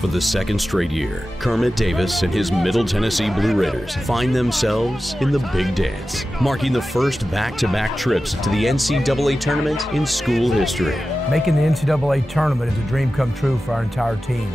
For the second straight year, Kermit Davis and his Middle Tennessee Blue Raiders find themselves in the big dance, marking the first back to back trips to the NCAA tournament in school history. Making the NCAA tournament is a dream come true for our entire team.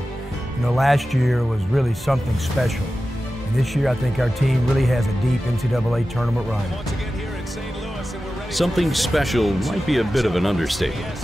You know, last year was really something special. And this year, I think our team really has a deep NCAA tournament run. Something special might be a bit of an understatement.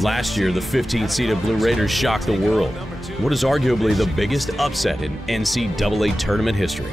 Last year, the 15th seeded Blue Raiders shocked the world. What is arguably the biggest upset in NCAA tournament history,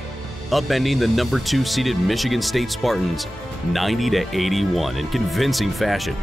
upending the number two seeded Michigan State Spartans 90 to 81 in convincing fashion,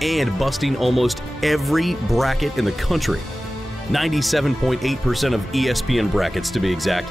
and busting almost every bracket in the country. 97.8% of ESPN brackets to be exact,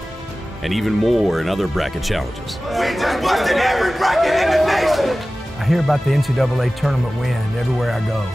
and even more in other bracket challenges. We just busted every bracket in the nation. I hear about the NCAA tournament win everywhere I go.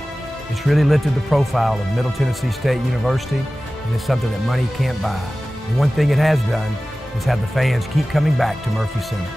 It's really lifted the profile of Middle Tennessee State University, and it's something that money can't buy. And one thing it has done is have the fans keep coming back to Murphy Center.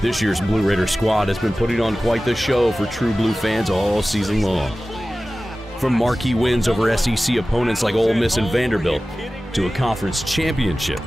This year's Blue Raider squad has been putting on quite the show for true Blue fans all season long. From marquee wins over SEC opponents like Ole Miss and Vanderbilt to a conference championship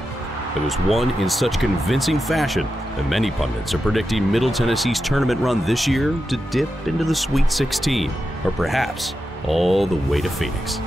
that was won in such convincing fashion that many pundits are predicting Middle Tennessee's tournament run this year to dip into the Sweet 16, or perhaps all the way to Phoenix.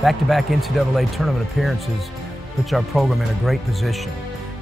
Back-to-back NCAA tournament appearances puts our program in a great position,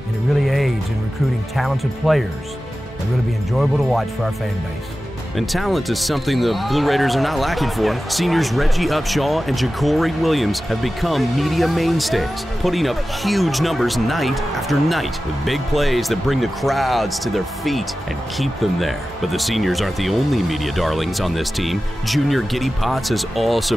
and it really aids in recruiting talented players that really be enjoyable to watch for our fan base. And talent is something the Blue Raiders are not lacking for. Seniors Reggie Upshaw and Jacorey Williams have become media mainstays, putting up huge numbers night after night with big plays that bring the crowds to their feet and keep them there. But the seniors aren't the only media darlings on this team. Junior Giddy Potts has also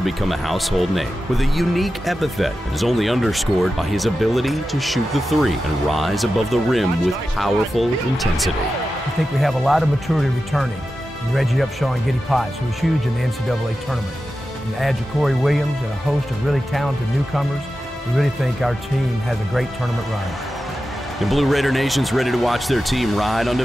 become a household name with a unique epithet that is only underscored by his ability to shoot the three and rise above the rim with powerful intensity. I think we have a lot of maturity returning and Reggie Upshaw and Giddy Potts, who was huge in the NCAA tournament. And add to Corey Williams and a host of really talented newcomers, we really think our team has a great tournament run. The Blue Raider Nation's ready to watch their team ride onto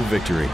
victory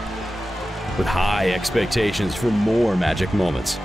with high expectations for more magic moments,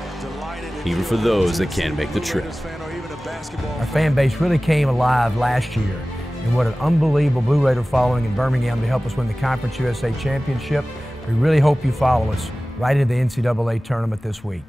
even for those that can't make the trip. Our fan base really came alive last year, and what an unbelievable Blue Raider following in Birmingham to help us win the Conference USA Championship. We really hope you follow us right into the NCAA tournament this week.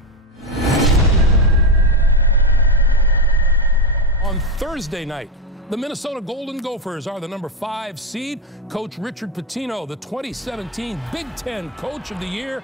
On Thursday night, the Minnesota Golden Gophers are the number five seed. Coach Richard Pitino, the 2017 Big Ten Coach of the Year,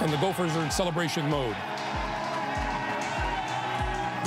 and the Gophers are in celebration mode.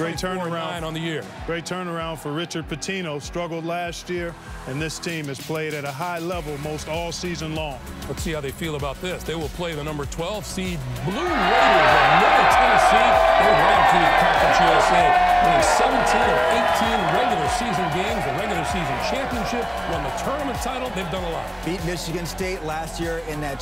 Great turnaround on the year. Great turnaround for Richard Pitino. Struggled last year, and this team has played at a high level most all season long. Let's see how they feel about this. They will play the number 12 seed Blue Raiders of Middle Tennessee. They ran to the Conference USA, winning 17 of 18 regular season games, the regular season championship, won the tournament title. They've done a lot. Beat Michigan State last year in that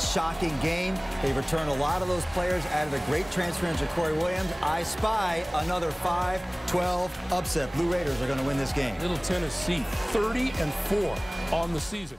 shocking game. They've returned a lot of those players, added a great transfer in Jacorey Williams. I spy another 5-12 upset. Blue Raiders are going to win this game. Middle Tennessee 30 and 4 on the season.